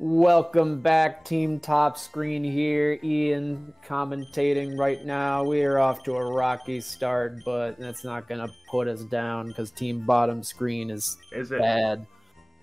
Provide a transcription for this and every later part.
Welcome back, Team Top Screen here. Ian commentating right now. We are off to a rocky start, but that's not going to put us down because Team Bottom Screen is Is it bad.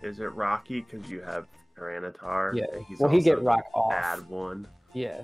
is it Rocky because you have Tyranitar? Yeah. He's well, he get the rock off. Bad one. Yeah.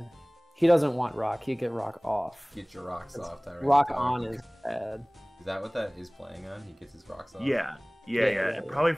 He doesn't want rock. He get rock off. Get your rocks off, Tyrant. Rock on is bad. Is that what that is playing on? He gets his rocks off. Yeah, yeah, Yeah, yeah. yeah, yeah. Probably.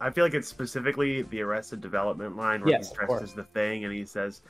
I feel like it's specifically the Arrested Development line where Yes, he's of dressed as the thing and he says,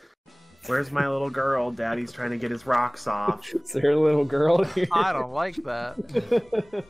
"Where's my little girl? Daddy's trying to get his rocks off." Is there a little girl here? I don't like that.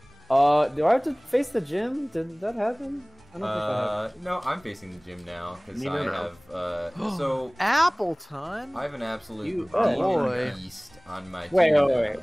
uh, do I have to face the gym? Did that happen? I don't think that happened. Uh, no, I'm facing the gym now because I no, no. have. Uh, so Appleton. I have an absolute You- oh, beast on my Wait, team wait, now. wait.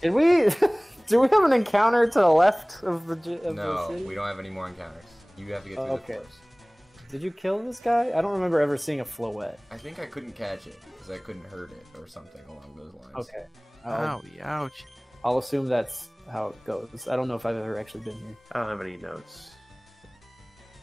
Did we? do we have an encounter to the left of the gy- of the No, city? we don't have any more encounters. You have to get Oh, through okay. this first. Did you kill this guy? I don't remember ever seeing a floette. I think I couldn't catch it because I couldn't hurt it or something along those lines. Okay. I'll, Ouch, ouch. I'll assume that's how it goes. I don't know if I've ever actually been here. I don't have any notes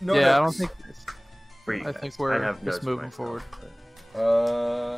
No, yeah, I don't think. for I guys. think we're have just moving forward. Uh,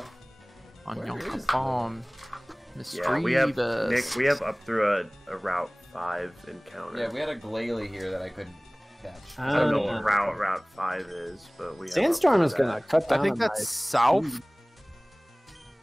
On Where Young is Bomb. Yeah, we have Nick. We have up through a, a Route Five encounter. yeah, we had a Glalie here that I couldn't catch. I don't know what Route Route Five is, but we. have Sandstorm through is gonna cut down. I think that's my- south. Hmm.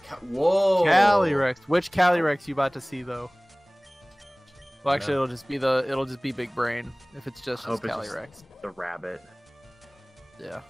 Ca- Whoa! Calyrex. Which Calyrex you about to see though? Well, actually, No. it'll just be the it'll just be Big Brain if it's just, Hope just it's just- the rabbit. Yeah.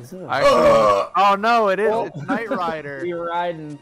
Is it a- oh no, it is. Oh. It's Knight Rider, You're riding.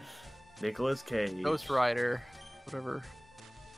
Nicolas Cage. Ghost Rider, whatever.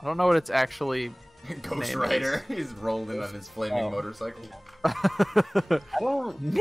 I don't know what it's actually. Ghost Name Rider is rolling on his flaming Oh. motorcycle. I don't.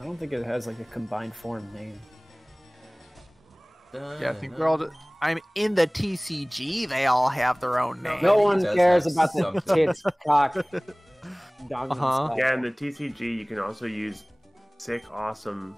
I don't think it has like a combined form name. Yeah, I think we're all. Just, I'm in the TCG. They all have their own name. No one cares have about the something. tits, cock, Gangnam Uh-huh. Yeah, in the TCG, you can also use sick, awesome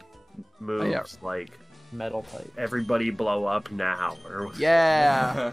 moves Oh, yeah. like metal type. everybody blow up now. Or Yeah.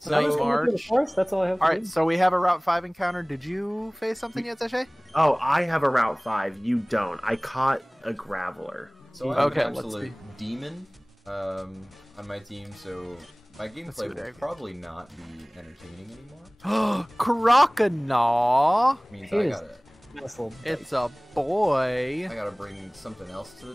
So I'm Night just gonna do the March. forest, That's all I have. To All do. so we have a Route Five encounter. Did you face something yet, Sashay? oh, I have a Route Five. You don't. I caught a Graveler. So I have Okay, an absolute demon um, on my team, so my gameplay will probably not be entertaining anymore. Croconaw. Means It I gotta, Nice little It's a boy. I gotta bring something else to the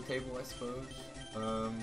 table, I suppose. Um,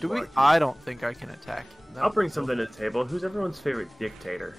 Do we? I don't think I can attack. That I'll bring be something to the table. Who's everyone's favorite dictator?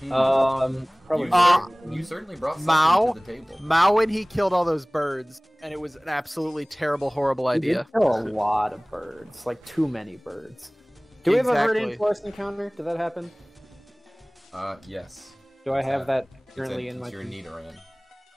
hmm, Um, probably. you, Uh, you certainly brought something Mao? to the table. Mao when he killed all those birds, and it was an absolutely terrible, horrible We did idea. kill a lot of birds, like too many birds. Do we have a bird Exactly. in forest encounter? Did that happen? Uh, yes. Do I have Uh, that It's currently in, in my? it's your team? Nidoran.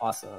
Awesome.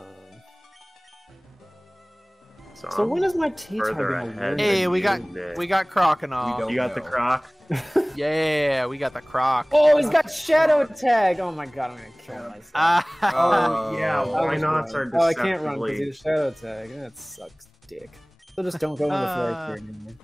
So, So when is my tea further target? ahead. Hey, we got- Nick. We got Croconaw. We don't- You got the croc. Yeah, we got the Croc. Oh, he's got shadow tag. Oh my god, I'm gonna kill myself. Ah, Oh, yeah, Oh, why was not? Are Oh, I can't run because deceptively- he's shadow tag. That sucks, dick. So just don't go in the Uh, forest here anymore.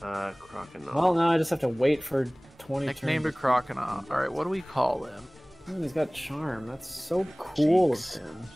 Uh, crocodile. Well, now I just have to wait for 20 nicknamed a turns. Croconaw. All right, what do we call him? Oh, he's got charm. That's so cool Cheeks. of him.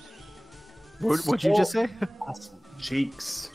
What, what'd you just say? Awesome. Cheeks.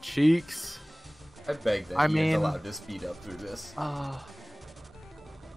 Cheeks. I beg that I he mean- is allowed to speed up through this. Ah.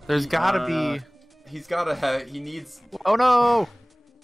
there's gotta Uh, be. He's gotta have. He needs Oh no!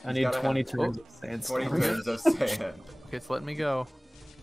I need gotta 20 have- turns oh, of sandstorm. 20 turns of sand. Okay, it's letting me go.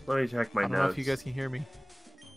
Let me check my I don't notes. know if you guys can hear me.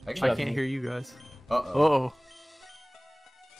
I I can. can't hear you guys. Uh Uh oh. oh.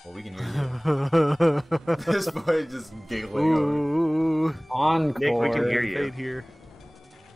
Well, we can hear you. this boy just giggling. Over. Ooh. Encore. Nick, we can hear you. Fade here.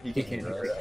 He He can can't hear hear us.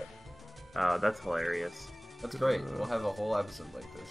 Oh, that's hilarious. That's great. We'll have a whole episode like this.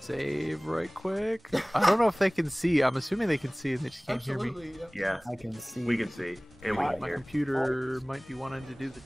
Save right quick. I don't know if they can see. I'm assuming they can see and they just can't hear me. Absolutely. yeah. Yeah, I can see. we can see and we My, can my hear. computer might be wanting to do the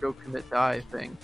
go commit die thing.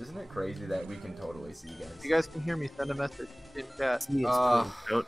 Isn't it crazy that we can totally see you guys? If you guys can hear me, send a message in chat. See it's Uh, cool.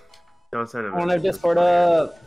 Don't send him. I want to Discord up.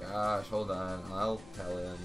gosh, hold on. I'll tell him.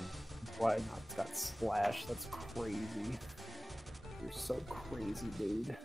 Why not? Got splash. That's crazy. You're so crazy, dude.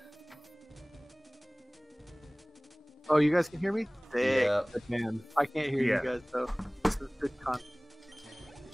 Oh, you guys can hear me? Sick. Yeah. Man, I can't hear Yeah. you guys though. This is good content.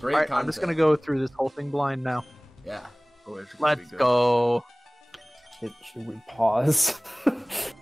Great Alright, content. I'm just gonna go through this whole thing blind now. Yeah. Oh, it's Let's go. Should, should we pause? I'm just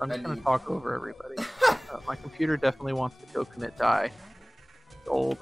And gonna you- talk over everybody. uh, my computer definitely wants to go commit die. It's old.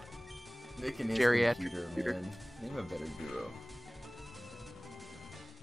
Nick and his Geriatric computer, computer. man. Name a better duo.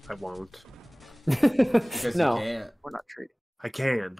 I won't. Because no. you can't. We're not trading. I can.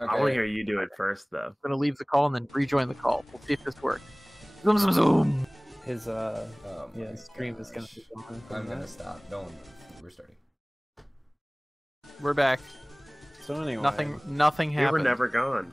I want to hear you do it first, though. I'm gonna leave the call and then rejoin the call. We'll see if this works. Zoom zoom zoom. His uh, Oh yeah, my his stream is gonna be gone. I'm gonna that. stop. Don't. We're starting. We're back. So anyway, Nothing. Nothing happened. We were never gone.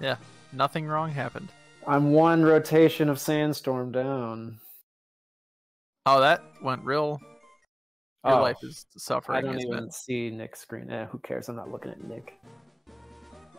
Yeah, nothing wrong happened. I'm one rotation of sandstorm down. Oh, that went real. Your Oh, life is suffering. I don't isn't even it? see Nick's screen. Eh, who cares? I'm not looking at Nick.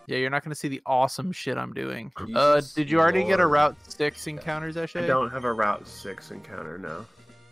Yeah, you're not gonna see the awesome shit I'm doing. Jesus Uh, did you already get a Route Six encounters, Eshe? I don't have a Route 6 encounter no.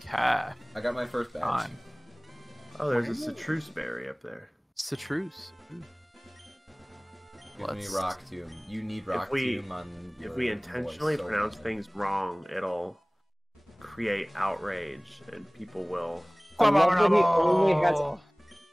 Ka. I got my first badge. Fine. Oh, there's a Where is citrus berry up there. Citrus. Give me Let's- rock tomb. You need rock we- tomb on. If we intentionally so pronounce bad. things wrong, it'll create outrage and people will. I love that he only has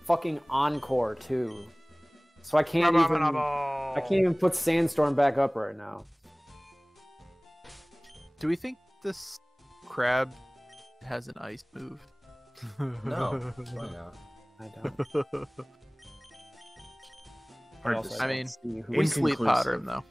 fucking encore too. So I can't even. I can't even put sandstorm back up right now. Do we think this crab has an ice move? No, why not? I don't. Hard to I mean, we sleep powder him though.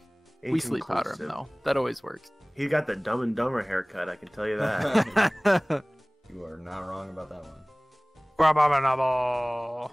We sleep powder him though. That always works. He got the Dumb and Dumber haircut. I can tell you that. You are not wrong about that one.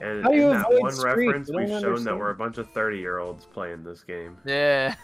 and How do you in that one streaks? reference, we've shown that we're a bunch of thirty-year-olds playing this game, yeah.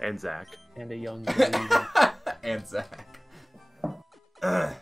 and Zach. and a young and Zach. what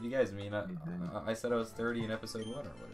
do you guys mean? I, I said I was 30 in episode one or what?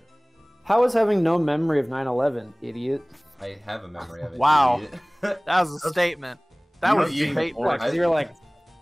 How is having no memory of 9-11, idiot? I have a memory of it. wow. that was a statement. That you was a because You were like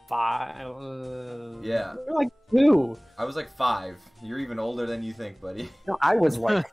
five. Uh, yeah. You're like two. I was like five. You're even older than you think, buddy. No, I was like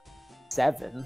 seven.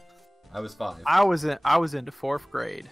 I was five. I was in. I was into fourth grade.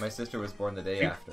My sister was born the day after.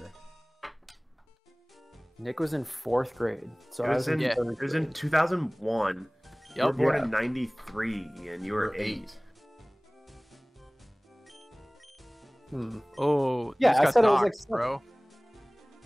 Nick was in fourth grade, so it was, was in, in yeah. it was in 2001. Yep. You were born yeah. in 93, and you were, eight. eight. Hmm. Oh, yeah, I said knocked, it was like bro.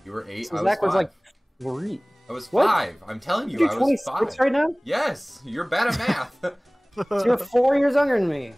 You were eight. So I Zach was, was like three. I was five. I'm telling you, You're I was five. right now? Yes, you're bad at math. so you're four years younger than me,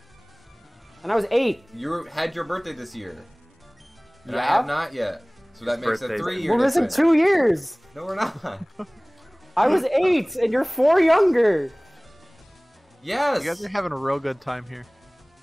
and I was eight. You had your birthday this year. Yeah. I have not yet. So that makes it three years. We're missing two years. No, we're not. I was eight, and you're four younger yes. You guys are having a real good time here.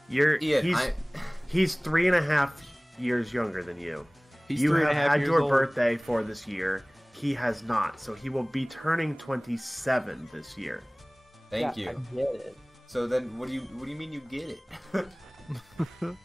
You're Ian, he's I, he's three and a half years younger than you. He's you three and have a half had years your old. birthday for this year. He has not, so he will be turning 27 this year. thank Yeah, you. I get it. So then, what do you what do you mean you get it?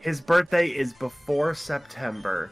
His birthday is before September.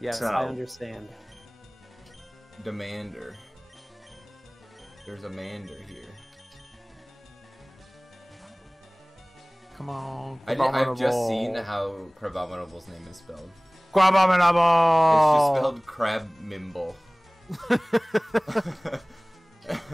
Yes, So- I understand. Demander. There's a mander here. Come on. I did, I've just seen how Crabominable's name is spelled. Abominable. It's just spelled Crab Mimble.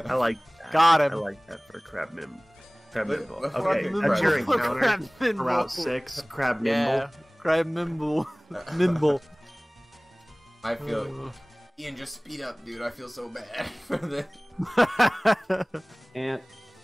I like that. Got him. I like that for Crab Mim. Crab Let- Nimble. let's Okay, fucking that's your Crab encounter Crab for Route 6. Crab Mimble. Yeah. Crab Nimble. Nimble. I feel uh. Ian, just speed up, dude. I feel so bad for this. And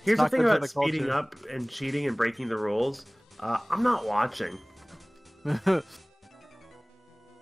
Here's the thing about the speeding culture. up and cheating and breaking the rules. Uh, I'm not watching.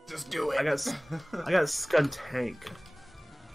Just do it. I got s- I got Skuntank.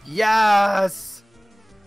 yes.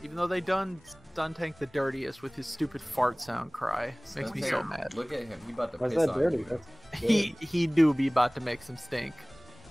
Even though they done done tank the dirtiest with his stupid fart sound cry, makes me so mad. Look at him. He about to why's piss that on dirty? you. That's He he do be about to make some stink.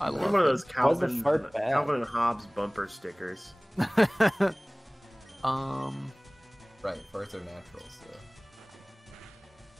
I love One of those Calvin. Calvin and Hobbes bumper stickers. it. um. Right, farts are natural. So.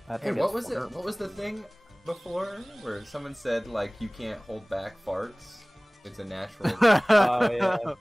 I Hey, what was fun. it? What was the thing before where someone said like you can't hold back farts? It's a natural. Oh, yeah.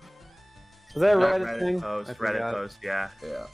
Was that a That Reddit, thing? post, I Reddit forgot. post, yeah. yeah.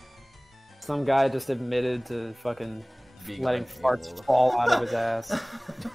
Some guy just admitted to fucking Being letting unable. farts fall out of his ass.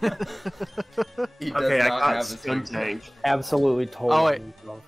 he does Okay, I not got have a streak. Skuntank. Absolutely told Oh, wait. himself.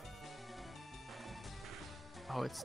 Oh, it's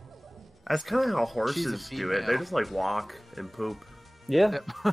That's kind of how horses do it. They just like walk and poop. Yeah,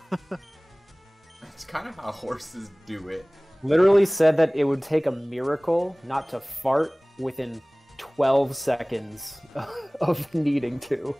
That's kind of how horses do it. literally said that it would take a miracle not to fart within 12 seconds of needing to.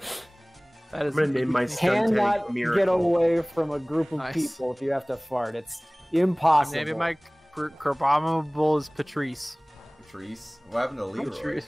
that is. I'm gonna name my son Cannot Tank get away from a group of Nice. people if you have to fart. It's impossible. Maybe my cr- Crabominable is Patrice. Patrice. What happened to Leroy? Patrice.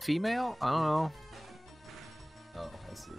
Female? I don't know. Oh, I see.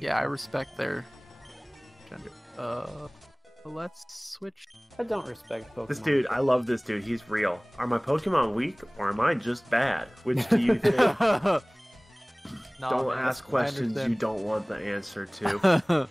Yeah, I respect their gender. Uh, let's switch. I don't respect Pokemon. This dude, I love this dude. He's real. Are my Pokemon weak or am I just bad? Which do you think? no, don't man, ask questions you don't want the answer to.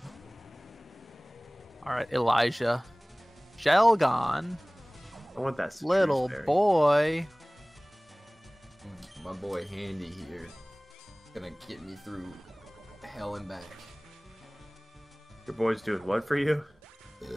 All right, Elijah. Shelgon, I want that. little berry. boy. My boy Handy here. gonna get me through hell and back. Your boy's doing what for you? Uh,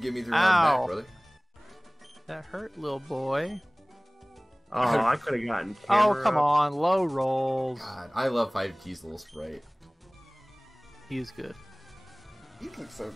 get me through hell and back, brother. That hurt, little boy. Oh, I could have gotten. Oh, come up. on, low rolls. God, I love Five Keys little sprite. He's good. He looks so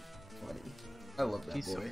funny. I love that He's so- boy.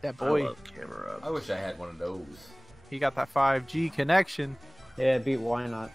That I boy, love camera up. I wish I had one of those. He got that 5G connection. Yeah, beat why not?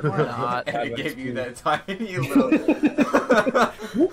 Why not? and it that's gave you that tiny little.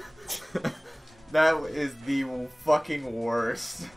that is the fucking worst.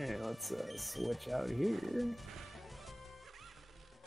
Alright, let's uh, switch out here.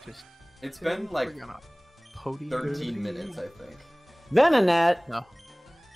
Just It's been like we're 13 minutes, I think. Venonat, No.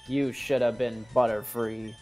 you should have been butterfree.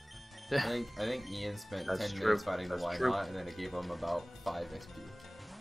I think I think Ian spent That's 10 true. minutes fighting the That's Why true. Not, and then it gave him about 5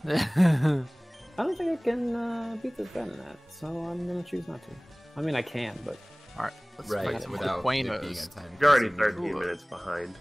XP. I don't think I can uh, beat this Venonat, so I'm gonna choose not to. I mean, I can, but All right, let's Right, fight some without it being a time. You're already 13 Ooh. minutes behind.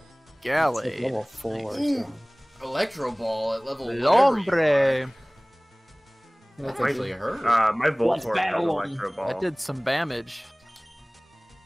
it's like level four. Ooh. So. Electro Ball at level whatever Lombre. That's actually hurt. Uh, my Voltorb has battle 'em. Electro Ball. That did some damage.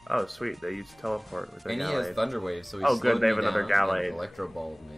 Oh, sweet. They used teleport with their and he has Gallade. Thunder Wave, so he Oh, good, slowed they me have another down and Gallade. Electro Balled me.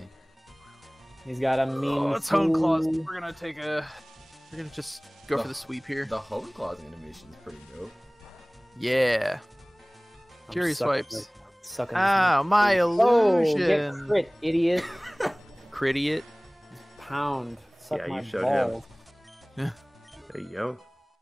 He's got a mean. Oh, it's Hone Claws. fool. We're gonna take a. We're gonna just go The- for the sweep here. The Hone Claws animation is pretty dope. Yeah. I'm Fury sucking swipes. this- Sucking. Ah, my Oh, get illusion. crit, idiot! Critiot. Pound. Suck Yeah, you my showed him. balls. There you go.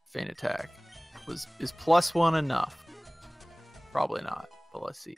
Feint attack. Was is plus one enough? Probably not, but let's see.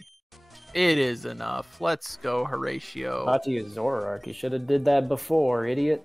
It is enough. Let's go, Horatio. About to use Zoroark. You should have did that before, idiot.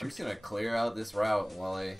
I'm just gonna clear out this route while I.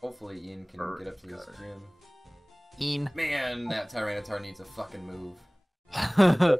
Hopefully, Ian can Or- get up to this got gym. Een. Man, that Tyranitar needs a fucking move.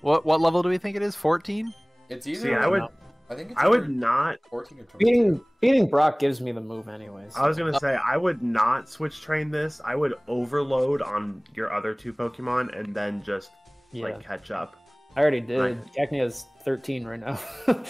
what what level do we think it is? 14? It's either. See, I would, I think it's I would not. 14 or 22. Beating beating Brock gives me the move anyways. I was gonna say I would not switch train this. I would overload on your other two Pokemon and then just yeah, like catch up. I already did. right. Cacnea has 13 right now.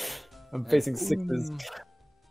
I'm facing sixes. Ooh.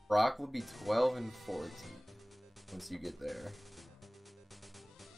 Brock would be 12 and 14 once you get there.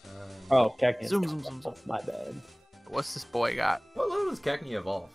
Um, Oh, Cacnea. Zoom, zoom, zoom, zoom. My bad. What's this boy got? What level does Cacnea evolve?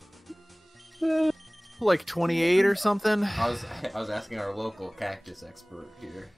Like 28 or something? I was I was asking our local cactus expert here.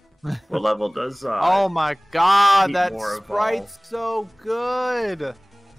What level does uh Oh my god, Heat that sprite's so good!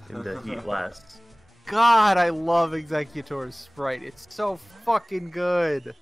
into heat less? God, I love Exeggutor's sprite. It's so fucking good.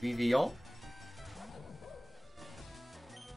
Vivillon?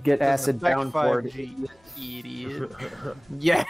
Get Doesn't acid affect for 5G, Idiot. Yeah!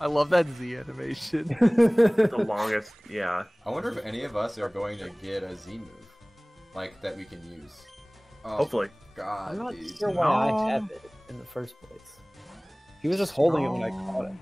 I love that Z animation. the longest, yeah. I wonder if any of us are going to get a Z move. Like, that we can use. Oh, Hopefully. God, I'm not dude. sure why I have it in the first place. He was just holding it when I caught it.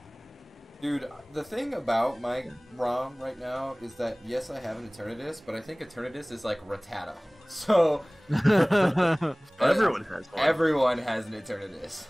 Dude, the thing about my ROM right now is that, yes, I have an Eternatus, but I think Eternatus is like Rattata. So, Everyone has one. everyone has an Eternatus.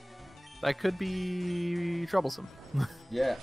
that could be troublesome. yeah,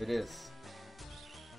it is.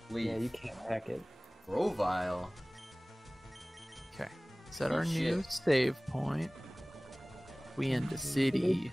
Leave. Yeah, you can't hack it. Grovyle. Okay. Set Oh, our new save point. We in the city.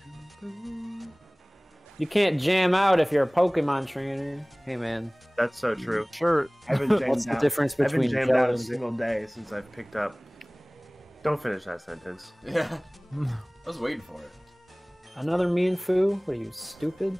You can't jam out if you're a Pokemon trainer. Hey man, That's so true. Sure. I haven't jammed what's the out. difference I haven't between jammed out a single day since I've picked up. Don't finish that sentence. Yeah. I was waiting for it. Another Mienfoo? What are you stupid?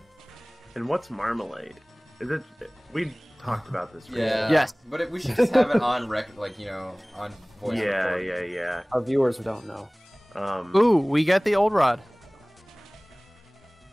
And what's marmalade? Is it? We talked about this. Yeah. Yes. But it, we should just have it on record, like you know, on voice. Yeah, record. yeah, yeah. Our viewers don't know. Um. Ooh, we got the old rod.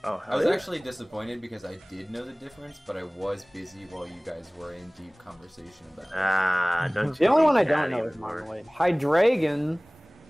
Oh, I was yeah. actually disappointed because I did know the difference, but I was busy while you guys were in deep conversation about it. Ah, don't. The only one I don't know is anymore. Marmalade. Hydreigon.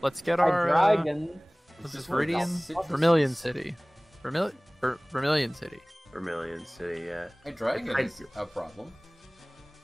Let's get our. Uh, Hydreigon. This was this is where Viridian? Vermilion. City. Vermilion. Ver- Vermilion City. Vermilion City, yeah. Hey, Dragon I- is a problem.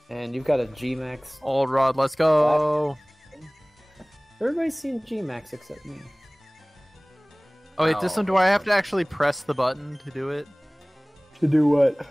And you've got a G-Max. Old rod. Let's go. Everybody's seen G-Max except me. Oh wait, this one, Do I have to actually press the button to do it? To do what?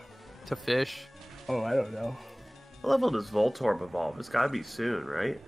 To fish? Oh, I don't know. What level does Voltorb evolve? It's gotta be soon, right?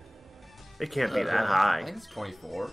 It can't be Uh, that I high. think it's 24.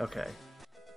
Okay.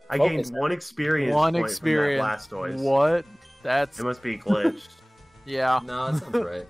I Focus gained one experience One point experience. from that Blastoise. What? That's It must be glitched. yeah. No, that sounds right.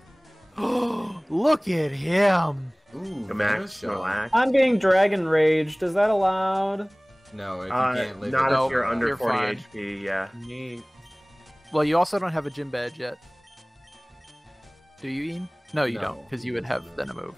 Look at him. Ooh, Max Venoshock. Snorlax. I'm being Dragon Raged. Is that allowed? No, if you Uh, can't live not it, if Nope, you're under you're 40 fine. HP, yeah. Neat. Well, you also don't have a gym badge yet. Do you, Ian? No, you No, don't, because you would have then a move.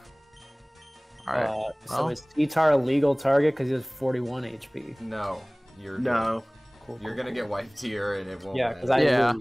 All right. Uh, so well. is Etar a legal target because he has 41 HP? No, you're No. Cool, You're cool, gonna cool. get wiped here, and it won't. Yeah, because I matter. Yeah.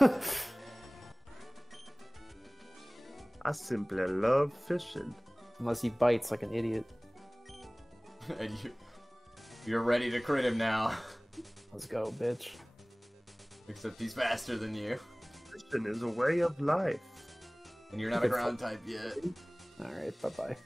lose. I simply love fishing. Unless he bites like an idiot. and you, you're ready to crit him now. Let's go, bitch. Except he's faster than you, Fishing is a way of life. and you're not a ground type yet. Alright, bye bye.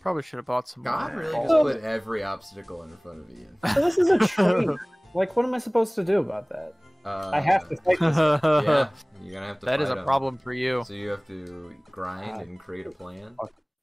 Probably should have bought some God more. really just Oh. put every obstacle in front of Ian. So this is a train. like, what am I supposed to do about that? Uh, I have to fight this. Yeah, you're gonna have to. that is fight a him. problem for you. So you have to grind God. and create a plan.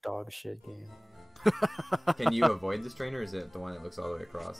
dog shit game. Can you avoid this trainer? Or is it the one that looks all the way across?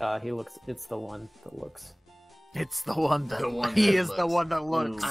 Uh, he looks. It's the one that looks. It's the one that The one he that is the looks. one that looks.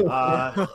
Uh,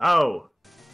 oh,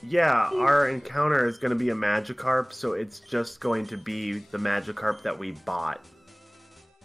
yeah, our encounter is going to be a Magikarp, so it's just going to be the Magikarp that we bought.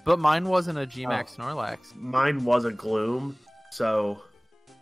but mine wasn't a G-Max oh. Snorlax. Mine was a Gloom, so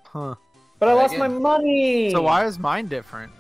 Huh. But I Try lost my money. So why is mine different?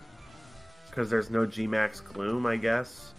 because there's no G-Max Gloom, I guess.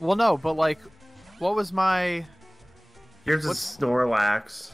Well, no, but like, what was my? Yours is What's- Snorlax.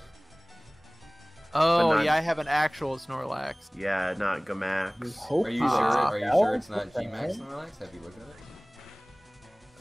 Oh not- yeah, I have an actual Snorlax. Yeah, not G-Max. Are you sure? Are you sure it's not What the G-Max hell? Snorlax? Have you looked at it?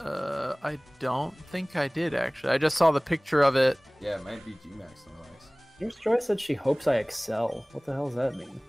Uh, I don't think I did actually. I just saw the picture of it. Yeah, it might be G-Max Snorlax. Nurse Joy said she hopes I excel. What the hell does that mean?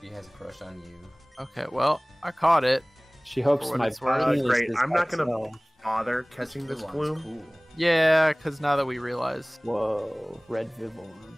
He has a crush on you. Okay, well, I caught it. She hopes For what my it's worth. penis Uh, great. is I'm not gonna- XL. Bother catching this Vivillon's Gloom. Cool. Yeah, because now that we realize, Whoa, red Vivillon.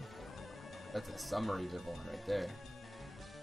That's a summary Vivillon right there.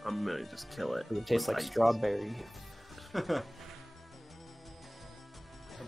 I'm gonna just kill it. It would taste like ice. strawberry. I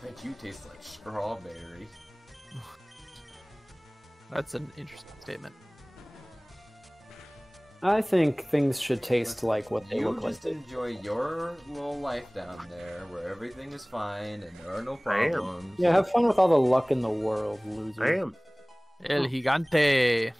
bet you taste like strawberry. that's an interesting statement. I think things should taste like what they look like. You just enjoy your little life down there, where everything is fine and there are no problems. Yeah, have fun with all the luck in the world, loser. I am. El Gigante.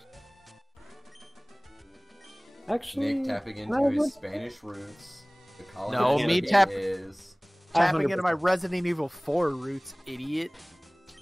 Actually, Nick tapping into his would- Spanish roots. The college No, me tap- is. Tapping into 100%. my Resident Evil 4 roots, idiot.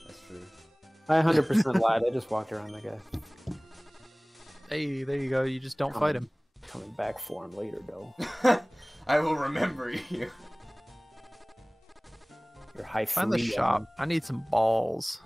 That's true. I 100% lied. I just walked around the guy. Hey, there you go. You just don't fight him. Coming back for him later, though. I will remember you. Your high Find the uh, shop. I need some balls.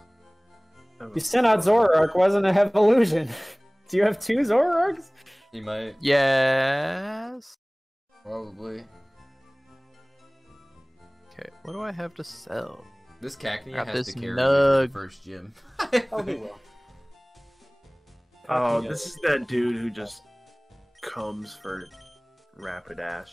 Oh. You sent out Zoroark, wasn't a evolution. Do you have two Zoroarks? He might, Yes. probably. Okay, what do I have to sell? This Cacnea Got has this to carry nug. for first gym. Oh, he will. Oh, this is that dude who just comes for Rapidash.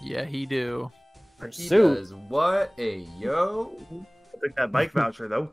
Yeah, he do. he Pursuit. does what a yo. I took that bike voucher though.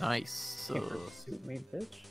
Nice. Can't So, pursuit me, bitch.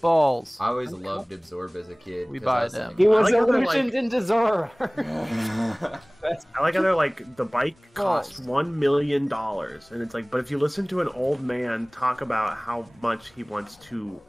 Balls. I always loved Absorb as a kid. We buy them. like- He was like how they're, illusioned into Zora. I like how they're like the bike costs one million dollars, and it's like, but if you listen to an old man talk about how much he wants to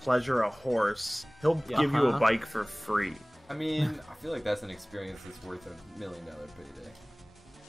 pleasure a horse, he'll Yeah. give you a Uh-huh. bike for free. I mean, I feel like that's an experience that's worth a million dollar payday.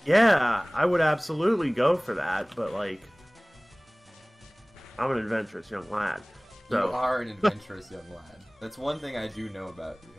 Yeah, I would absolutely go for that, but like, I'm an adventurous young lad. You are an adventurous young lad. That's one thing I do know about you.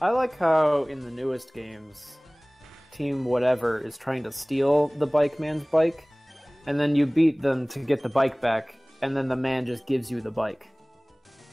I like how in the newest games, Team Whatever is trying to steal the bike man's bike, and then you beat them to get the bike back, and then the man just gives you the bike.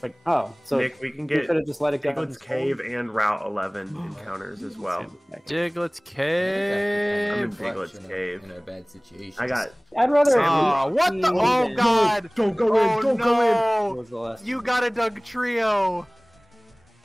Like, oh, so Nick, we can get could have just let it go. Diglett's Cave and Route 11 encounters as well. Diglett's Cave. I'm in Diglett's in a- Cave. In a bad situation. I got. I'd rather. Oh, what the? Oh God! God! Don't go Oh in! Don't go in! no! was the last You one. got a Dugtrio.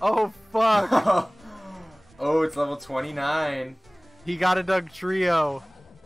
Oh fuck! oh, it's level 29. he got a Dugtrio.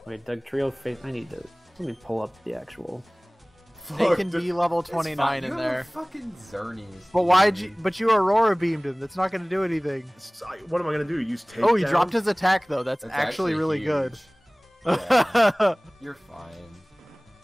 Wait, Dugtrio face. I need to. Let me pull up the actual. They can dude. be level It's fine. 29 in there. Fucking Zernies. But why'd you? But you Aurora beamed him. That's not gonna do anything. So, What am I gonna do? Use take? Oh, he dropped his attack though. That's, That's actually, really huge. good. Yeah, you're fine.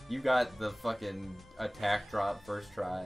You got the fucking attack drop first try.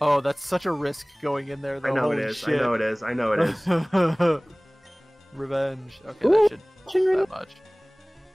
oh, that's such a risk going in there. Though. I know it Holy is. Shit. I know it is. I know it is. Revenge. Okay, Ooh. that should Watching that much.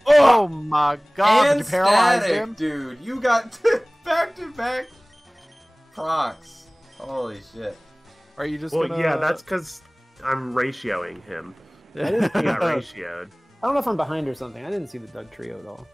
Oh my god! and Did you paralyze static, him? dude. You got back to back procs. Holy shit. Are you just well, gonna? yeah, that's because I'm ratioing him. He got ratioed. I don't know if I'm behind or something. I didn't see the Dugtrio at all.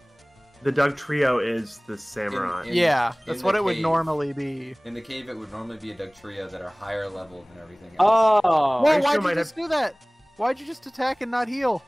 The Dugtrio is the samurai. In- yeah, that's what it would normally be. In the cave, it would normally be a Dugtrio that are higher level than everything else. Oh, Whoa, Ratio why'd you might just do that? Why'd you just attack and not heal?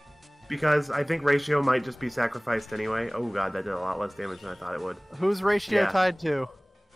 Because I think ratio might just be sacrificed anyway. Oh god, that did a lot less damage than I thought it would. Who's ratio Yeah. tied to?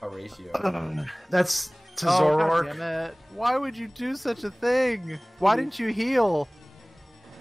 A ratio. That's to Oh, God Zoroark. damn it. Why would you do such a thing? Why didn't you heal?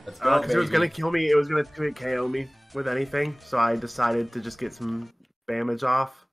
Let's go, Because Uh, it was gonna kill me. It was gonna KO me with anything. So I decided to just get some damage off.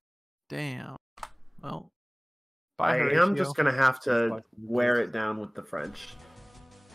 Damn. Well, I bye, am just gonna have to wear it down with the French.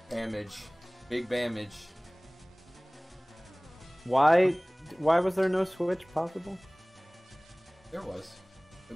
Damage. Big damage. Why? Why was there no switch possible? There was.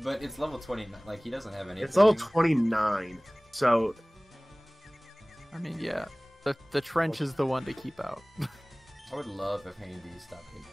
But it's level 29. Like, he doesn't have any. It's level 29. So I mean, yeah. The the trench is the one to keep out. I would love if Handy stopped hitting.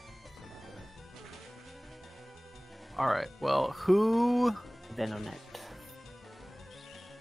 All right. Well, who? Venonat.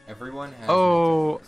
Everyone has. Oh.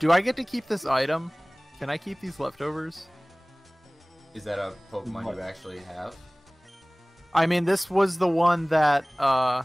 Do I get to keep this item? Can I keep these leftovers? Is that a Pokemon What? you actually have? I mean, this was the one that uh,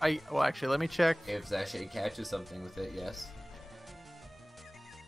I well actually let me check. If Zashay catches something with it, yes.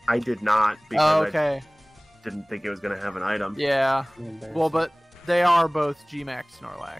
I did not because Oh, I okay. didn't think it was gonna have an item. Yeah. Well, but they are both Gmax Snorlax,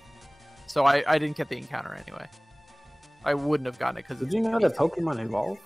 so I I didn't get the encounter anyway. I wouldn't have gotten it because did you know that Pokemon evolve?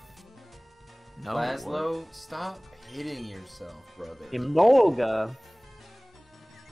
No. Laszlo, stop hitting yourself, brother. Emolga.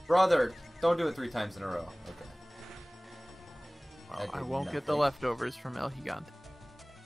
Brother, don't do it three times in a row. Okay. Well, That I won't get the leftovers from El Gigante.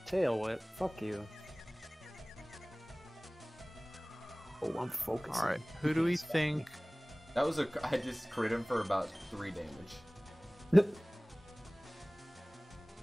Tail whip. Fuck you. Oh, I'm focusing. All right. Who do we think? That was a. I just crit him for about three damage.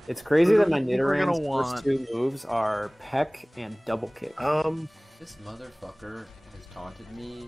It's crazy that my you think we're want? first two moves are peck and double kick. Um, This motherfucker has taunted me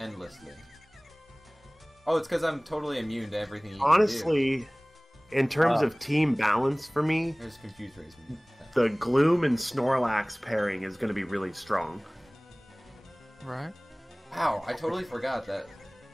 endlessly. Oh, it's because I'm totally immune to everything. He can do. honestly, in terms Uh. of team balance for me, There's confused raise the Gloom and Snorlax pairing is gonna be really strong. Right. Wow, I totally forgot that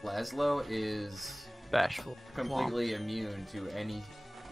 Laszlo is Bashful. completely immune to any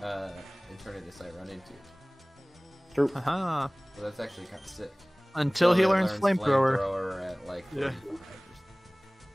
uh, Eternatus I run into. True. Haha. So that's actually kind of sick. Until he it learns flamethrower. flamethrower at like Yeah.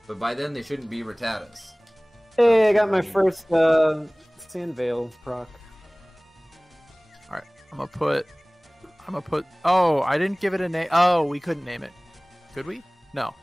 But by then they shouldn't be Rattatas. Hey, I got my first uh, Sand Veil proc. All right, I'm gonna put. I'm gonna put. Oh, I didn't give it a name. Oh, we couldn't name it. Could we? No.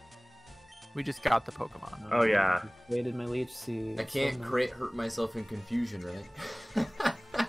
We just got the Pokemon. Oh, yeah. Created my leech seed. I can't So crit hurt myself in confusion, right?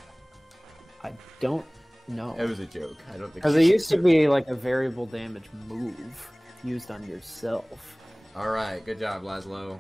I don't know. It was a joke. I don't think. Because it used to do be like a variable damage move used on yourself. All right, good job, Laszlo.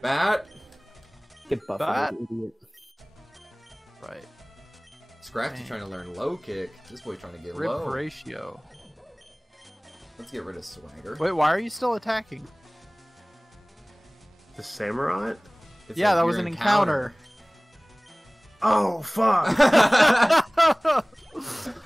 Bat. Get buffed, But- idiot. Right. Scrafty's Dang. trying to learn low kick. This boy's trying to get Rip low. Horatio. Let's get rid of swagger. Wait, why are you still attacking? The Samurai? It's yeah, a- that was your an encounter. Oh fuck!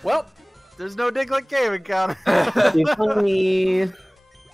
well, there's no Diglett Cave encounter.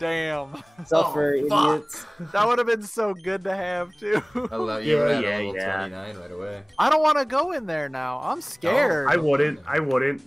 You funny. Damn. Suffer, Oh, idiots. That would have been so good to have too. I love you. Yeah, Yeah, yeah, 29 right away. I don't want to go in there now. I'm scared. I wouldn't. I wouldn't.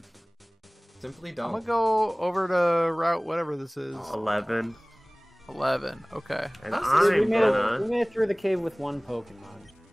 Simply don't. I'm don't. gonna go over to route whatever this is. Eleven. Eleven. Okay. And How's this- We I'm made, it, we gonna. made it through the cave with one Pokemon.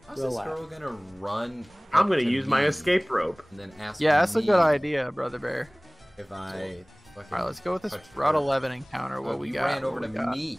How's this relax. girl gonna run? I'm gonna to use my escape rope. And then ask Yeah, that's a good idea, brother bear. If I fucking. All right, let's go with this route her. 11 encounter. What Oh, we got? ran over to we got. me.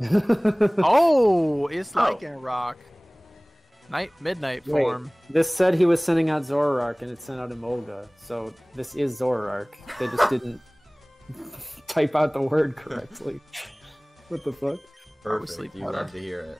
Oh, it's Oh. Lycanroc. Night midnight Wait. form. this said he was sending out Zoroark, and it sent out Emolga. So this is Zoroark. They just didn't type out the word correctly. what the fuck? Perfect. sleep You better. love to hear it.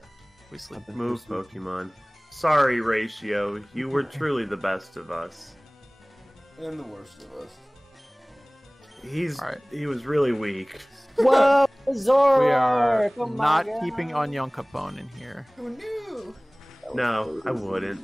We sleep. Move, Pokemon. Sorry, Ratio. You were truly the best of us. And the worst of us. He's Alright. he was really weak. Whoa, Zoroark! We are Oh not God. keeping Onion Capone in here. Who knew? No, I wouldn't.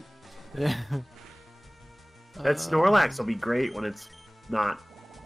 That Uh, Snorlax will be great when it's not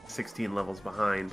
16 levels behind.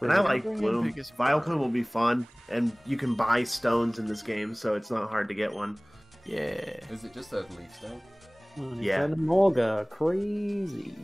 And I like Bring in Bloom. biggest Vileplume will be fun, and you can buy stones in this game, so it's not hard to get one. Yeah. Is it just a leaf stone? Yeah. send Emolga, crazy.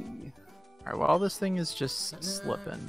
All right. Well, this thing is just slipping.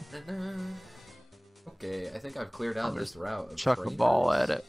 Okay, I think I've cleared out this route. Of Chuck a ball at it.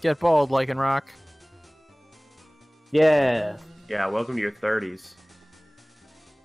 Get bald, Lycanroc. Yeah. Yeah, welcome to your 30s.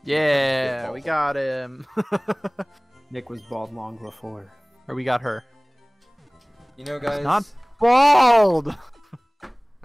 Yeah, we got him. Nick was bald long before. or we got her. You know, guys, not- Bald.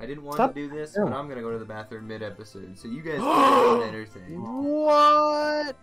I didn't want Stop. to do this, No. but I'm gonna go to the bathroom mid-episode, so you guys can entertain. What?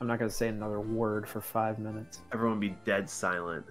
I'm not gonna say another word for five minutes. Everyone be dead silent.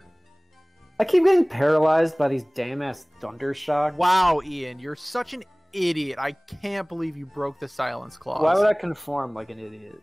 I keep getting paralyzed by these damn ass thunder shocks. Wow, Ian, you're such an idiot. I can't believe you broke the silence clause. Why would I conform like an idiot?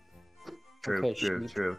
True, Okay, true, sheep. true.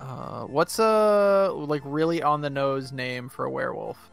Uh, what's a like really on the nose name for a werewolf?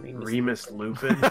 Remus. Remus Lupin.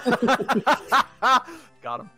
Got him.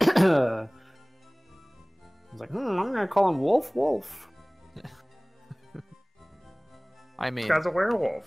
I was like, hmm, I'm gonna call him Wolf Wolf. I mean, this guy's a werewolf.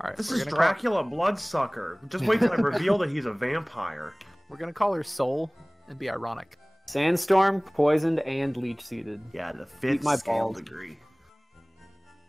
all right, This is gonna Dracula Bloodsucker. Just wait till I reveal that he's a vampire. We're gonna call her Soul and be ironic. Sandstorm, poisoned, and leech seeded. Yeah, the fifth my scale balls. degree.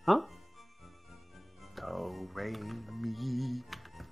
Huh? Do, re, mi.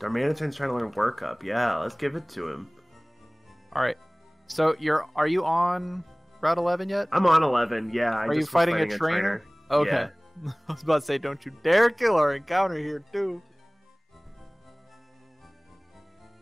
Darmanitan's trying to learn workup. Yeah, let's give it to him. All right. So you're are you on Route 11 yet? I'm on 11. Yeah, I Are just you was fighting a trainer? Okay. I was about to say, don't you dare kill our encounter here, too.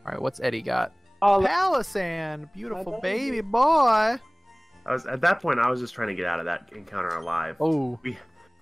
All right, what's Eddie got? Oh, Palossand, beautiful baby. baby boy. I was at that point. I was just trying to get out of that encounter alive. Oh, We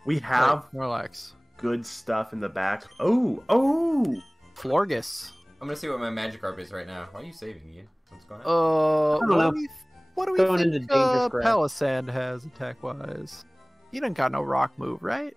we have Snorlax. good stuff in the back. Oh, oh! Florges. I'm gonna see what my Magikarp is right now. Why are you saving me? What's going on? Uh, don't what know. do we, what do we Going think into uh. Palossand has attack wise? He didn't got no rock move, right?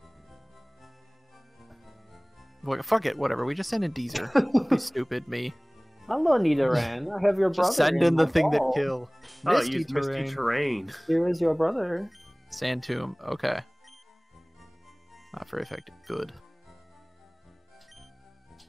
Well, fuck it, whatever. We just send in Deezer. Don't be stupid, me. hello, Nidoran. I have your brother. Just send in the my thing that ball. kill. Oh, Misty use misty terrain. terrain. Here is your brother. Sand tomb. Okay. Not very effective. Good.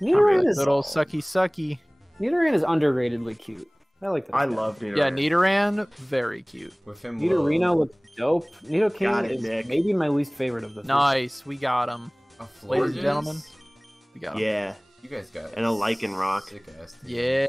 Nidoran is Good old sucky sucky. Nidoran is underratedly cute. I like that. I guy. love Nidoran. Yeah, Nidoran, very cute. With him, Nidorino low, looks dope. Nidoking Got it, is Nick. maybe my least favorite of the. three. Nice, we got him. a Ladies and gentlemen. We got him. Yeah, You guys got and a Lycanroc. Sick ass. Yeah.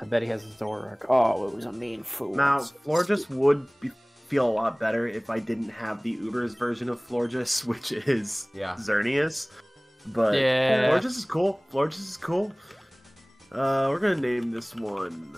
I bet he has a Zoroark. Oh, it was a Mienfoo. Now, Florges would be, feel a lot better if I didn't have the Uber's version of Florges, which is Yeah. Xerneas. But Yeah. Florges is cool. Florges is cool. Uh, we're gonna name this one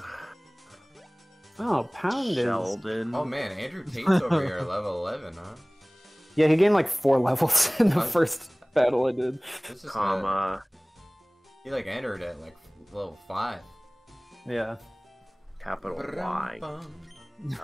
Oh, Pound is. Sheldon. Oh man, Andrew Tate's over here, at level 11, huh? Yeah, he gained like four levels in the I- first battle I did. This is a- comma he like entered at like level 5. Yeah. capital Y. Ba-dum-bum.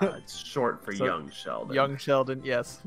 Uh, it's short for So, young Sheldon. Young Sheldon, yes.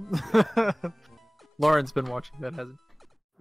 Lauren's been watching that, hasn't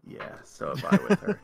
Yeah, so have I with her.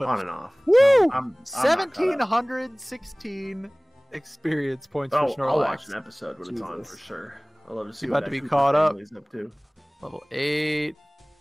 On and off. Woo! I'm, I'm not caught up. 1716 experience points Oh, for I'll watch an episode when it's on for sure. I love to see You what about to be caught up? family's up to. Level 8,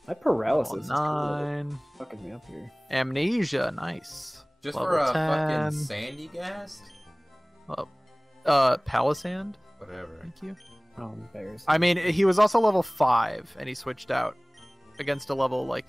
My level paralysis is 9. fucking me up here. Amnesia, nice. Just Level for a 10. fucking Sandygast? Uh, Palossand, Whatever. thank you. Oh, embarrassing. I mean, he was also level 5, and he switched out against a level like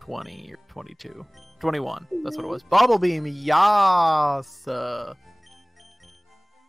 20 or 22. 21, that's what it was. Bubble Beam, yas! Uh,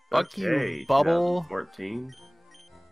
Fuck you, Bubble. 14.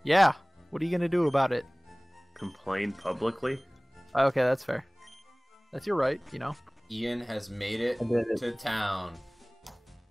yeah, what are you gonna do about it? Complain publicly. Okay, that's fair. That's your right, you know. Ian has made it it. to town.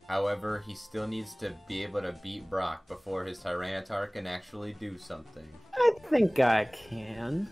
However, he still needs to be able to beat Brock before his Tyranitar can actually do something. I think I can.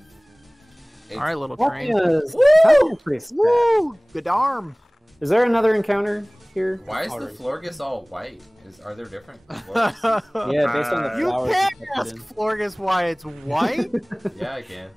It's- All right, little train. Cacnea is, Woo! Is. Woo! Good arm. Is there another encounter here? Why is the Already. Florges all white? Is are there different Florges? Yeah, based on the Uh, You flowers. can't you put ask in. Florges why it's white. yeah, I can.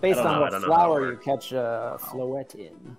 Based I on know, what don't know how it flower you catch a floette in.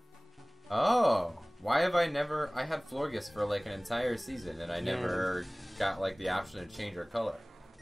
Oh, why have I never? I had Florges for like an entire season, and I never got like the option to change her color.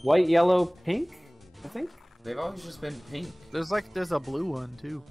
White, yellow, pink. I think. They've always just been pink. there's like there's a blue one too.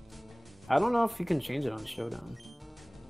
I don't know if you can change it on Showdown.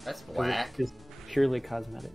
That's black. It's just purely cosmetic.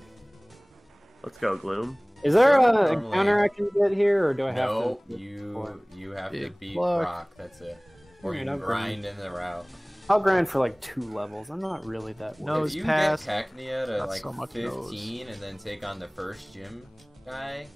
Let's go, Gloom. Is there Yeah, a normally- encounter I can get here, or do I have No, to? you you have to Big beat block. Brock. That's it. Or Alright, you I'll grind grind. in the route. I'll grind for like two levels. I'm not really that. No, worried. Nose if you pass. get Cacnea to like so much 15 and then take on the first gym guy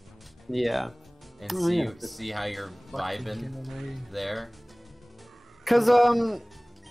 Yeah, and Oh, see yeah. see how you're vibing there. cause um,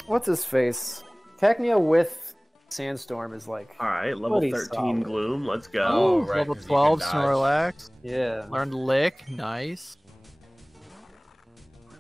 what's his face? Cacnea with Sandstorm is like, All right, level 13 solid. Gloom. Let's go. Oh, Ooh, right, level 'cause you can 12 dodge. Snorlax. yeah. Learned Lick, nice.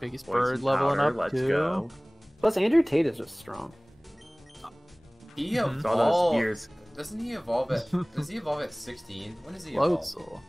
Biggest Poison bird leveling powder, up Let's too. go. Plus Andrew Tate is just strong. He Mhm. All those years. Doesn't he evolve at? does he evolve at 16? When does he evolve? Floatzel.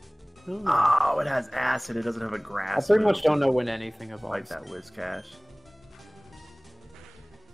I. Oh, it has acid. It doesn't have a grass. I pretty much don't know when anything evolves. like that Whiscash.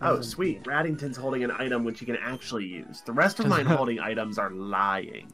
Oh, sweet. Raddington's holding an item which he can actually use. The rest of mine holding items are lying.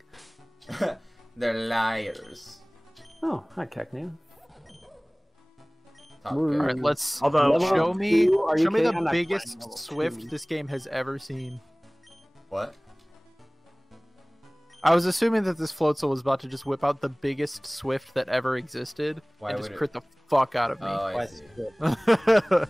They're liars. Oh, hi Cacnea. Top Ooh. guy. All right, let's Although, show me? Are you show me the biggest Swift this game has ever seen. What? I was assuming that this Floatzel was about to just whip out the biggest Swift that ever existed Why and would just it? crit the fuck out of me. Oh, I Why see. split?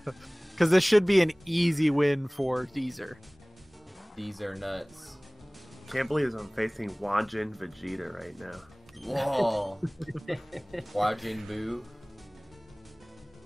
Because this should be an easy win for Deezer. These are nuts. can't believe I'm facing Wajin Vegeta right now. Whoa. Wajin Boo.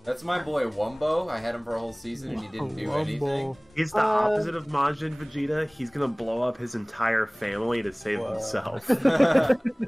That's my boy Wumbo. I had him for a whole season and he didn't do anything. He's the Uh, opposite of Majin Vegeta. He's gonna blow up his entire family to save Whoa. himself.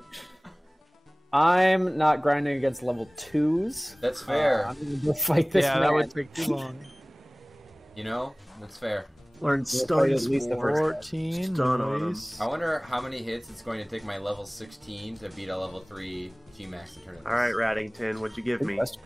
I'm not grinding against level twos. That's Uh, fair. I'm gonna go fight this Yeah, man. that would take too long. You know, that's fair. Learn We'll stun at least the first- 14. Stun on him. I wonder how many hits it's going to take my level 16 to beat a level 3 G-Max Eternatus. All right, Raddington, what'd you give Good me? question.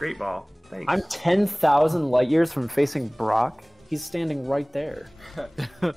Great ball. Thanks. I'm 10,000 light years from facing Brock. He's standing right there.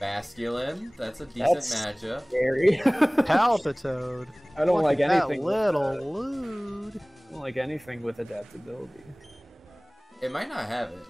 Basculin, that's a decent That's- matchup. Scary. Palpitoad. I don't Look like at that anything. with, little uh, lewd. I don't like anything with adaptability. It might not have it.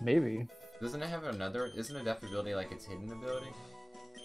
Maybe, Doesn't it have another? Isn't adaptability like its hidden ability?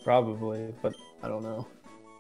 probably, but I don't know.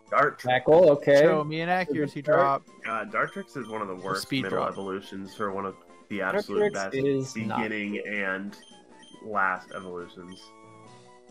Dart Tackle, okay. Show me an accuracy drop. Uh, Dartrix is one of the worst speed middle drop. evolutions for one of the absolute Dartrix best is not. beginning and last evolutions.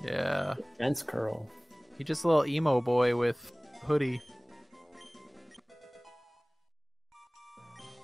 Yeah. Fence curl. He just a little emo boy with hoodie.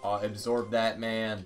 Oh, absorb that man.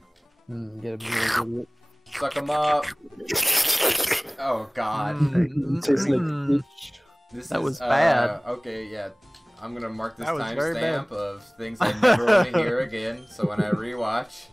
Mm, get a Suck him up. Oh god. Mm. Tastes like Mm. fish. This That is, was uh, bad. Okay, yeah. I'm gonna mark this That was timestamp of things I never want to hear again. So when I rewatch,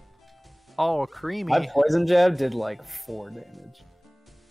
Oh, creamy. My poison jab did like four damage.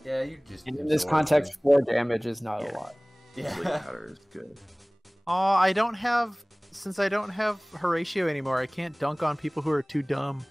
yeah, you just. And in this context, them. four damage is not Yeah. a lot. Sleep Yeah. powder is good. Oh, I don't have since I don't have Horatio anymore. I can't dunk on people who are too dumb,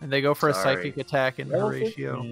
and they go for a psychic attack in Horatio. All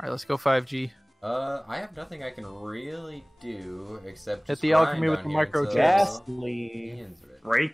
right, let's go 5G. Uh, I have nothing I can really do except Hit the alchemy with the here micro chips. Gastly. Ian's ready.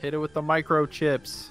Hit it with the microchips.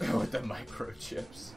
with the microchips.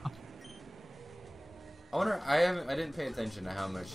I wonder. I haven't. I didn't pay attention to how much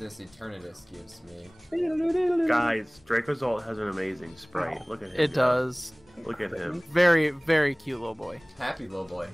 this Eternatus gives me. Guys, Dracozolt has an amazing sprite. Look at him. It go. does. Look at him. Very, very cute little boy. Happy little boy.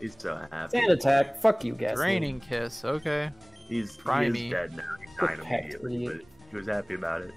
He's so happy. Sand attack. Fuck you, Gastly. Draining kiss. Okay. He's he Primey. is dead now. He died Protect immediately, me. but he was happy about it.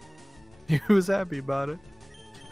He was happy about it.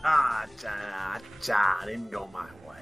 Ah, cha, cha, didn't go my way.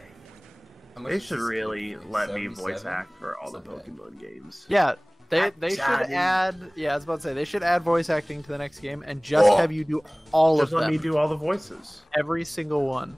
They should really let me voice act for all the Not bad. Pokemon games. Yeah, they they should add. Yeah, I was about to say they should add voice acting to the next game and just Oh. have you do all Just of let me do all the voices. every single one,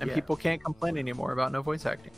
and Yeah. people can't complain anymore about no voice acting.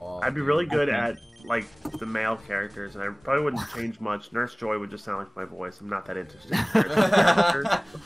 Oh, I'd be really good at like the male characters, and I probably wouldn't change much. Nurse Joy would just sound like my voice. I'm not that interested.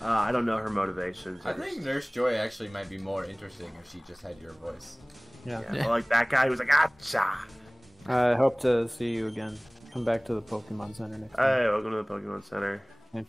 In uh, I don't know her motivations. I just- think Nurse Joy actually might be more interesting if she just had your voice. Yeah. Yeah, but, like that guy who was like, ah, cha. I hope to see you again. Come back to the Pokemon Center next time. Hey, welcome to the Pokemon Center. Yeah.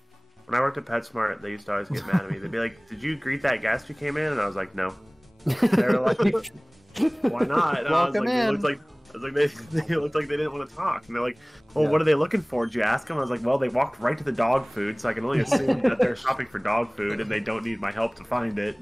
When I worked at PetSmart, they used to always get mad at me. They'd be like, "Did you greet that guest who came in?" And I was like, "No." They were like, "Why not?" And I was Welcome like, "They in. looked like." I was like, they, they looked like they didn't want to talk. And they're like, well, Yeah. what are they looking for? Did you ask them? I was like, well, they walked right to the dog food, so I can only assume that they're shopping for dog food and they don't need my help to find it.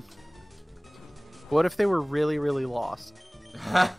What if they were really, really lost?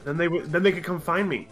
Then they would- then they could come find me.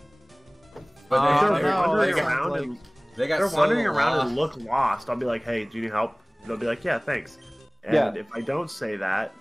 but Uh, they, they're they're, no, wandering they got, around like- and they got they're so wandering around and look lost, I'll be like, "Hey, do you need help?" They'll be like, "Yeah, thanks." And Yeah. if I don't say that,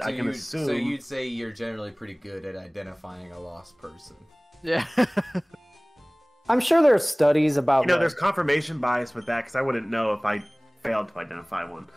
So I can you'd- assume. So you'd say you're generally pretty good at identifying a lost person. Yeah. I'm sure there are studies about You know, like, there's confirmation bias with that because I wouldn't know if I failed to identify one.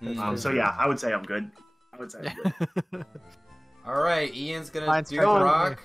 Hmm. Um, so yeah, I would say I'm good. I would say I'm good. All right, Ian's gonna Mine's do going. rock.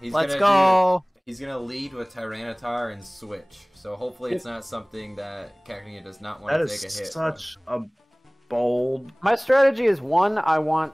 He's Let's gonna go. Do, he's gonna lead with Tyranitar and switch. So hopefully it's not something that Cacnea does not want that to take a hit. That is such a bold. My strategy is one. I want.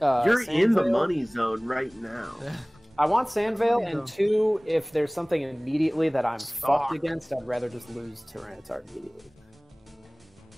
Uh, You're in the money zone right now. I want Sandvale, Money and two, if there's something immediately that I'm Stock. fucked against, I'd rather just lose Tyranitar immediately.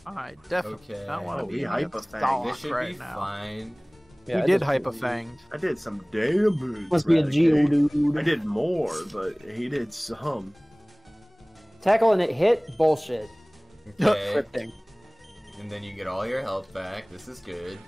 I definitely Okay. don't want to we be hype against a thing. Stock This should right be now. fine. Yeah, we I did just- hype a fanged. I did some damage. Must be a Renegade. Geodude. I did more, but he did some. Tackle and it hit? Bullshit. Okay. Crypting. and then you get all your health back. This is good.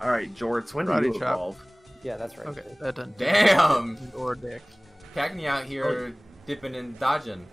All right, Jorts, when do Karate you chop. evolve? Yeah, that's right. Okay, that doesn't. Damn! Or dick. Cacnea out here oh. dipping and dodging.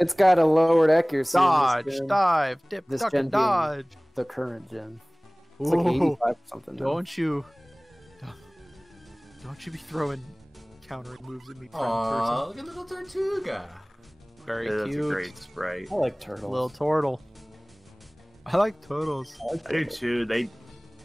It's got a lowered accuracy. in this Dodge, gen, dive, dip, this duck, gen and dodge. The current gen. It's like Ooh, 85 or something. don't you? Don't you be throwing countering moves at me, friend Aww, person. look at little Tortuga. Very Yeah, that's cute. a great sprite. I like turtles. Little turtle. I like turtles. I like I do too. They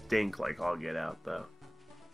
stink like all get out though.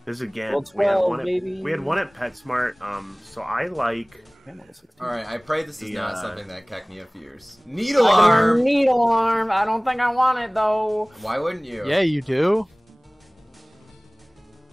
This again, Well, we had 12, one at, baby. we had one at PetSmart. Um, so I like I'm level 16. Alright, I pray this is The, not uh, something that Cacnea fears. Needle I got a arm! Needle arm. I don't think I want it though. Why wouldn't you? Yeah, you do.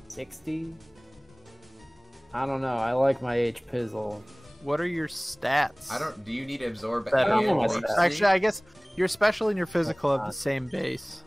60. I don't know. I like my H Pizzle. What are your stats? I don't. Do you need to absorb That don't and know my leech stats. seed? Actually, I guess your special and your physical have the same base.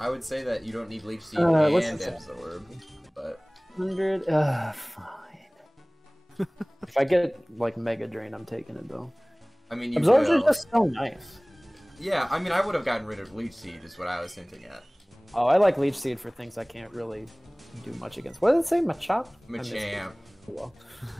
I would say that you don't need leech seed Uh, what's and this at? absorb. But 100. Uh, fine. if I get like Mega Drain, I'm taking it though. I mean, absorbs Absorption is just so nice. Yeah, I mean, I would have gotten rid of leech seed. Is what I was hinting at. Oh, I like Leech Seed for things I can't really do much against. What did it say? Machop? I missed it. Machamp. Well,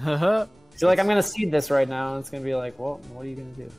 Karate so like I'm gonna seed this right now, and it's gonna be like, well, what are you gonna do?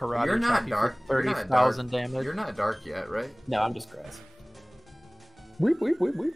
You're not chop dark. for Thirty thousand damage. You're not dark yet, right? No, I'm just grass. Weep, weep, weep, weep.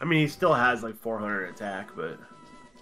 I mean, he still has like 400 attack, but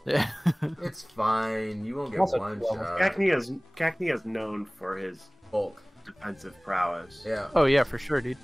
Yeah. It's fine. You won't get Also one twelve. shot. Cacnea is Cacnea is known for his Bulk. defensive prowess. Yeah. oh yeah, for sure, dude.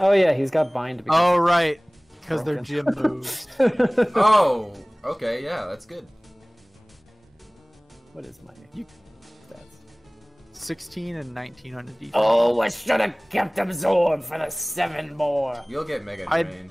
Oh yeah, he's got bind. because- Oh right, because they're Broken. gym moves. Oh. Okay. Yeah. That's good. what is my You- stats? 16 and 19 on the defense. Oh, I should have kept absorb for the seven more. You'll get Mega I- Drain.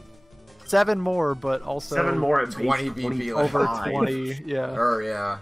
Seven more, but also Seven more at 20 BP, 25. like, over Five. 20. Yeah. Or yeah.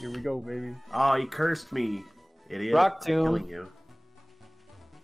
Here we go, baby. Oh, he cursed me, idiot. Rock tomb. Killing you.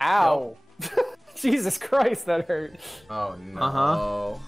Ow! Jesus Christ, that hurt. Oh no. Uh-huh.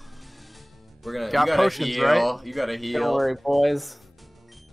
We're gonna. Got you gotta potions, heal. right? You gotta Don't heal. worry, boys.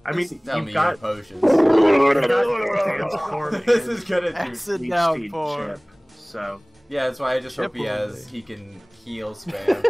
I mean, Please tell you've me got, potions. you've got transform this is gonna do. Exit leech down seed for. chip, So Yeah, that's why I just hope he has. He can heal spam.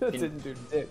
that In- didn't do dick.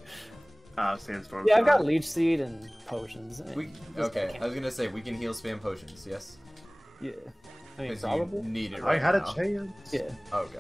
uh, sandstorm. Yeah, I've got leech seed and potions. we okay. I was gonna say we can heal spam potions. Yes. Yeah. I mean, Because probably. you need it I had now. a chance. Yeah. Okay.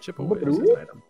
Chip away. Where's this item?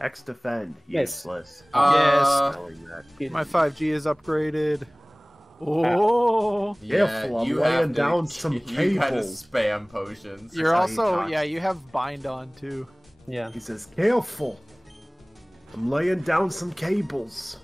X defend. Yes. Useless. Uh, Spelling that. My 5G is upgraded. Oh. Yeah, Careful, I'm you laying have to, down some You gotta cables. spam potions. You're how also, yeah, you have bind on too. Yeah. He says, "Careful, I'm laying down some cables.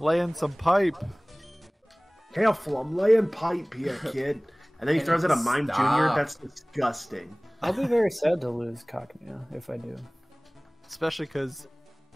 Laying some pipe. Careful, I'm laying pipe here, kid." And then he Can throws you out a mime junior. That's disgusting. I'll be very sad to lose Cacnea if I do. Especially because.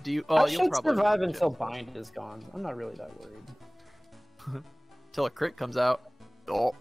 Do you. Oh, I you'll should probably. survive until Chip. bind is gone. I'm not really that worried. Until a crit comes out. Oh.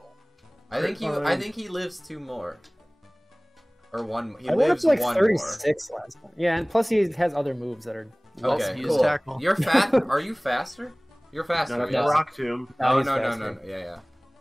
I think he. I think he lives two more. Or one. He I went up lives to like one 36 last time. Yeah, and plus he has other moves that are. Okay, cool. tackle. You're fat. Are you faster? You're faster. Not up yes. rock tomb. Oh no no no no yeah yeah.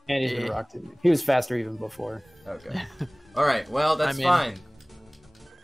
And he's been Yeah. rocked. He was faster even before. Okay. All right. Well, that's I mean, fine.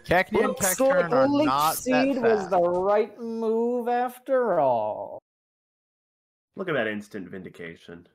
Cacnea and Looks like Cacturne are not Seed that was the right move after all. Look at that instant vindication.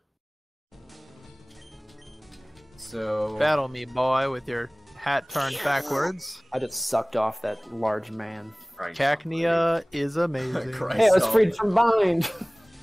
So Battle me, boy, with your hat turned backwards. I just sucked off that large man. Christ Cacnea is amazing. Christ. Hey, I was freed from bind.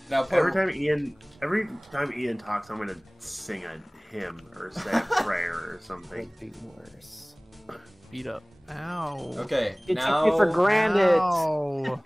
now Every time Ian, every time Ian talks, I'm gonna sing a hymn or say a prayer or something. Would be worse. Beat up. Ow. Okay. You now took me for granted. Ow.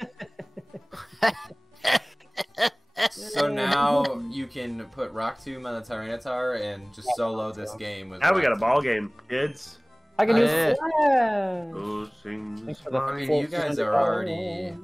so now you can put Rock Tomb on the Tyranitar and just solo this game with. Now we got a ball game, kids. I can use Yeah. flash. Who sings Thanks for the my I mean, you guys are already-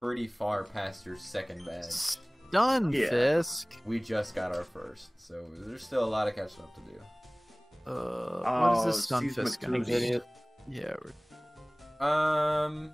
pretty far past your second bag. Done, Yeah. Fisk. We just got our first, so there's still a lot of catching up to do. Uh, what Oh, is this stun Seismic Fisk gonna Boost. be? Idiot. Yeah, we're Um,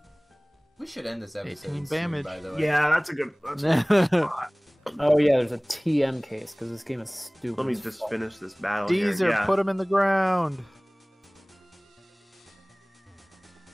we should end this episode soon, damage. by the way. Yeah, that's a good. That's a good These spot. Oh yeah, there's a TM case because this game is stupid. Let me just finish this battle. here. yeah. put him in the ground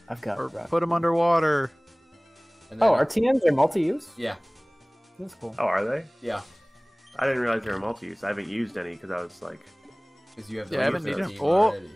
I've got. or rock. put him underwater. Then- Oh, our TMs are multi-use. yeah, That's cool. Oh, are they? yeah, I didn't realize they were multi-use. I haven't used any because I was like, because you have the yeah, I haven't for the needed- team oh. already.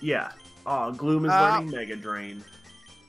yeah. Oh, Gloom is Ah. learning Mega Drain.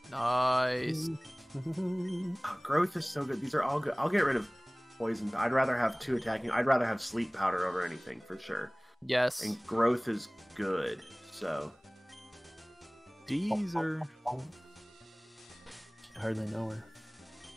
Nice. Oh, growth is so good. These are all good. I'll get rid of poison. I'd rather have two attacking. I'd rather have sleep powder over anything for sure. Yes. And growth is good. So These are. Hardly know her.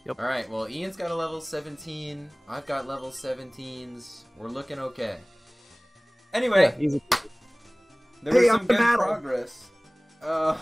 All right. Well, Ian's got a level 17. I've got level 17s. We're looking okay. Anyway, Yeah, there Hey, was up some the good battle. progress. Uh,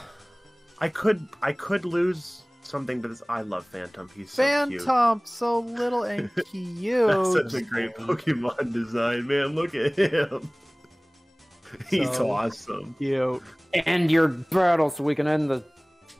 I could I could lose something, but this, I love Phantump. He's so cute. Phantump, so little and cute. That's such a great Pokemon design, man. Look at him. He's So- awesome. Cute. End your battle so we can end the.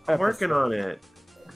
I'm working on it.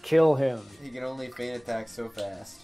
Kill him. he can only feint attack so fast.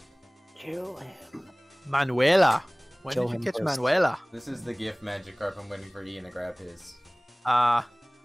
Kill him. Manuela. When Kill did you catch first. Manuela? This is the gift magic Magikarp. I'm waiting for Ian to grab his. Uh,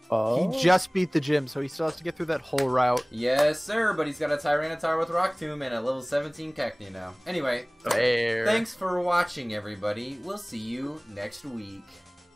Oh. he just beat the gym, so he still has to get through that whole route. Yes, sir, but he's got a Tyranitar with Rock Tomb and a level 17 Cacnea now. Anyway, Fair. thanks for watching, everybody. We'll see you next week.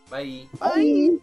Bye. Bye.